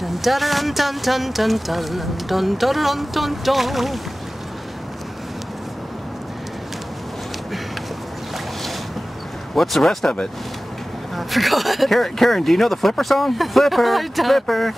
Dun dun dun dun dun dun dun dun dun dun dun. What's the rest of it? I forgot. Karen, Karen, do you know the Flipper song? Flipper, Flipper,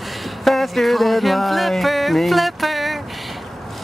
faster than lightning. Flipper, Flipper,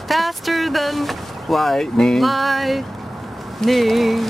faster than Lightning. lightning.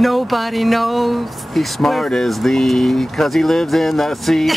Nobody knows. He's smart as the, cause he lives in the sea.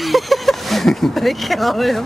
They call him.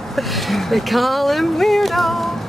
They call him weirdo.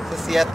Is this yet?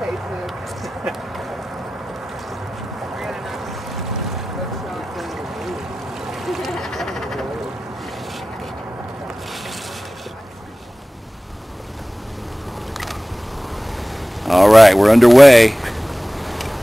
All right, we're underway.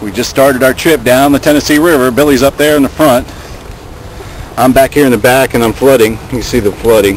We just started our trip down the Tennessee River. Billy's up there in the front. I'm back here in the back and I'm flooding. You can see the flooding.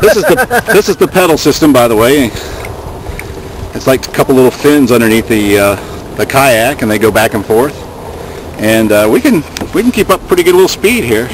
This is the this is the pedal system, by the way. It's like a couple little fins underneath the uh, the kayak, and they go back and forth. And uh, we can we can keep up pretty good little speed here.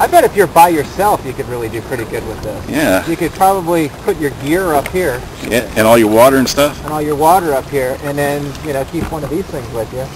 I bet if you're by yourself, you could really do pretty good with this. Yeah, You could probably put your gear up here yeah, and all your water and stuff. and all your water up here, and then you know keep one of these things with you.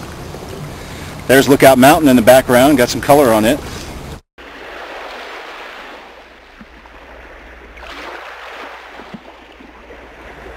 There's Lookout Mountain in the background. Got some color on it.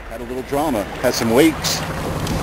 Had a little drama. Had some waves,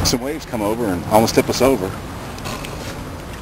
some waves come over and almost tip us over.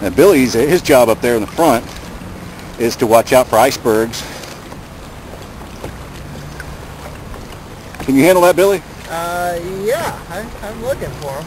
And Billy's his job up there in the front is to watch out for icebergs. Can you handle that, Billy? Uh, yeah, I, I'm looking for them.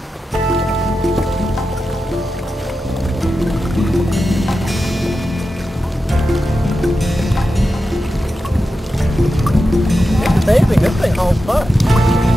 It's amazing. This thing holds fun.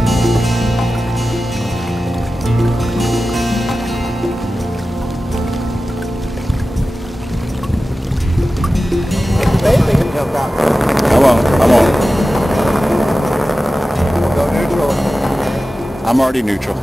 I'm already neutral.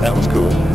That was cool.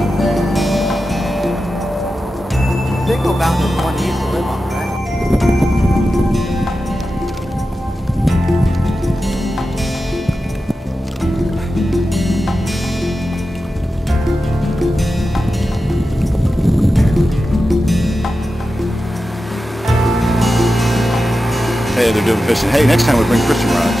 Hey, they're doing fishing. Hey, next time we bring fishing rods.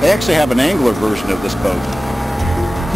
They actually have an angler version of this boat.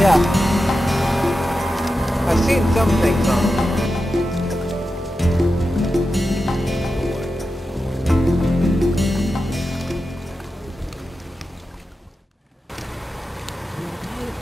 Yeah. I've seen some things on them.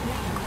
That's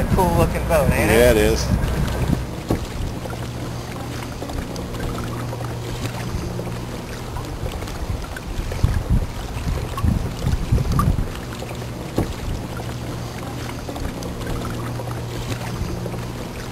a cool looking boat, ain't it? Yeah, it is.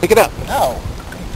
Pick it up. No.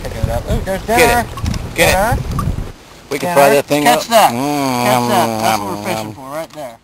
Picking it up. Ooh, there's Get it. Get it. We can Dinner. fry that thing Catch up. that. Mm, Catch that. That's what we're um, fishing for, right there.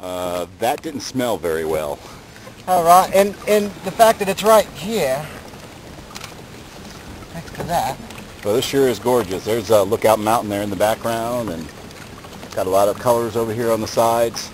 Uh, that didn't smell very well. All right, and and the fact that it's right here, next to that. Well, this sure is gorgeous. There's a Lookout Mountain there in the background, and got a lot of colors over here on the sides.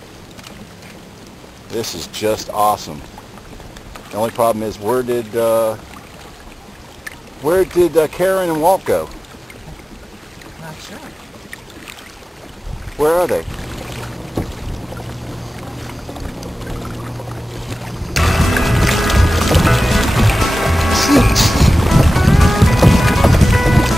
This is just awesome. The only problem is, where did uh, where did uh, Karen and Walt go? Not sure. Where are they?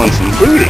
Calling some booty.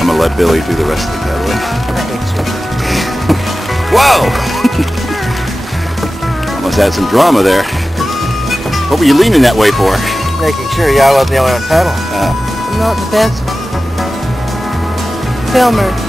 I'm gonna let Billy do the rest of the pedaling. Whoa! Almost had some drama there. What were you leaning that way for? Making sure y'all wasn't the only one pedaling. Oh. I'm not the best filmer.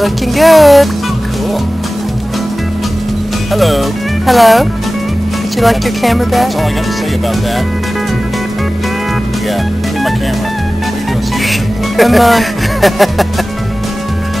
Looking good. Cool. Hello. Hello. Would you like your camera back? That's all I got to say about that. Yeah, give me my camera. What are you doing, Steve? I'm, uh,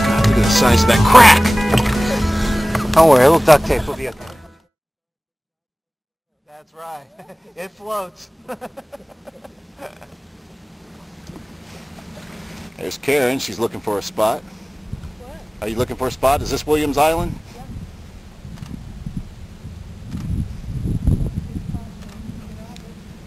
God, look at the size of that crack. Don't worry, a little duct tape will be okay. That's right. It floats. There's Karen. She's looking for a spot. Are you looking for a spot? Is this Williams Island?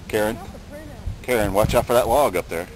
Karen? Karen, watch out for that log up there.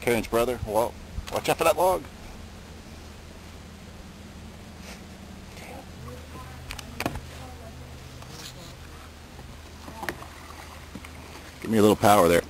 Karen's brother, well, watch out for that log. Give me a little power there.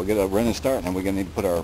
We'll get a running start and then we're going to need to put our,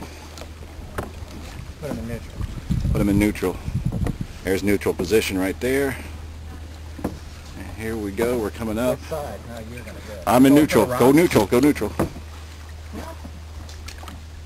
Put him in neutral. put them in neutral. There's neutral position right there. And here we go, we're coming up. Side? No, you're gonna go. I'm in Go neutral. Go neutral. Go neutral.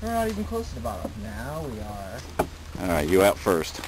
We're not even close to the bottom. Now we are. All right, you out first.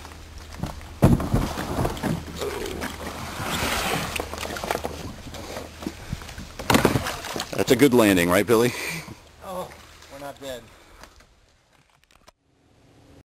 That's a good landing, right, Billy?